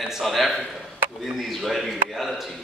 and South Africa within the Israeli reality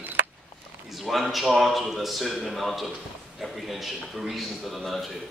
is one charged with a certain amount of apprehension for reasons that are known to everyone.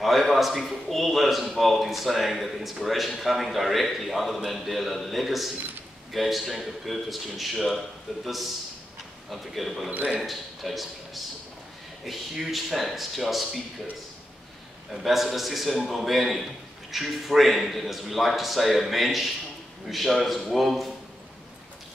However, I speak for all those involved in saying that the inspiration coming directly out of the Mandela legacy gave strength of purpose to ensure that this unforgettable event takes place. A huge thanks to our speakers, Ambassador Sisa Ngombane, a true friend, and as we like to say, a mensch who shows warmth,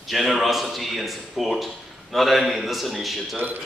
generosity and support, not only in this initiative,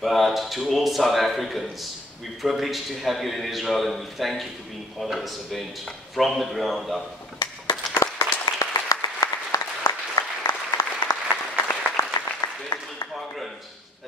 but to all South Africans we're privileged to have you in Israel and we thank you for being part of this event from the ground up.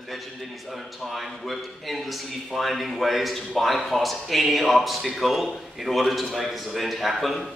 Legend in his own time, worked endlessly finding ways to bypass any obstacle in order to make this event happen.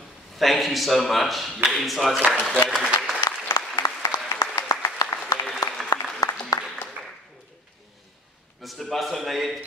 Thank you so much. Your insights are very invaluable. Mr. Basomet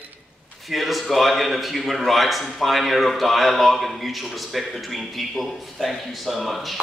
fearless guardian of human rights and pioneer of dialogue and mutual respect between people. Thank you so much.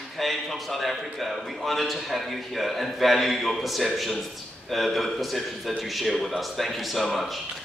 You came from South Africa. We're honored to have you here and value your perceptions, uh, the perceptions that you share with us. Thank you so much.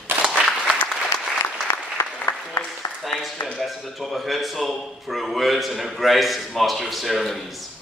Thanks to Ambassador Tova Herzl for her words and her grace as Master of Ceremonies.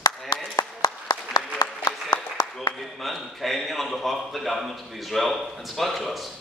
who came here on behalf of the government of Israel and spoke to us.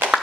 Thank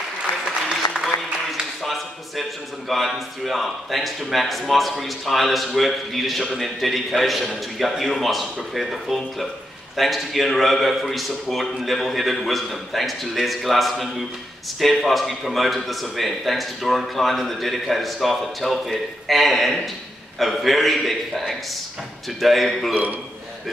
you, Professor Bilishi for his incisive perceptions and guidance throughout. Thanks to Max Moss for his tireless work, leadership and dedication, and to Yair Moss who prepared the film clip. Thanks to Ian Rogo for his support and level-headed wisdom. Thanks to Les Glassman who steadfastly promoted this event. Thanks to Doran Klein and the dedicated staff at Telfed. And a very big thanks to Dave Bloom, the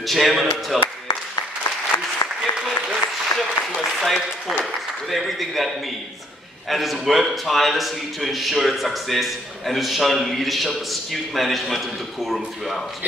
chairman of Telfed, who skippered this ship to a safe port with everything that means, and has worked tirelessly to ensure its success and has shown leadership, astute management, and decorum throughout.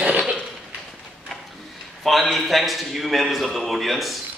Finally, thanks to you members of the audience,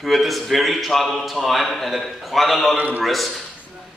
who at this very troubled time and at quite a lot of risk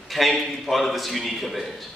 came to be part of this unique event.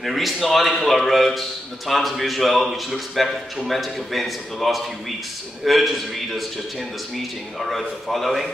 In a recent article I wrote in the Times of Israel, which looks back at the traumatic events of the last few weeks and urges readers to attend this meeting, I wrote the following.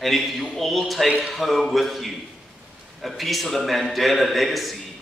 And if you all take home with you a piece of the Mandela legacy,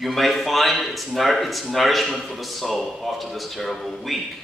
you may find its, its nourishment for the soul after this terrible week.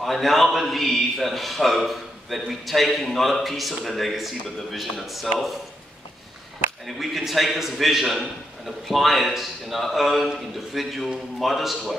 I now believe and hope that we're taking not a piece of the legacy, but the vision itself, and if we can take this vision and apply it in our own individual, modest way,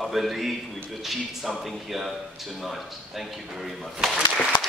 I believe we've achieved something here tonight. Thank you very much.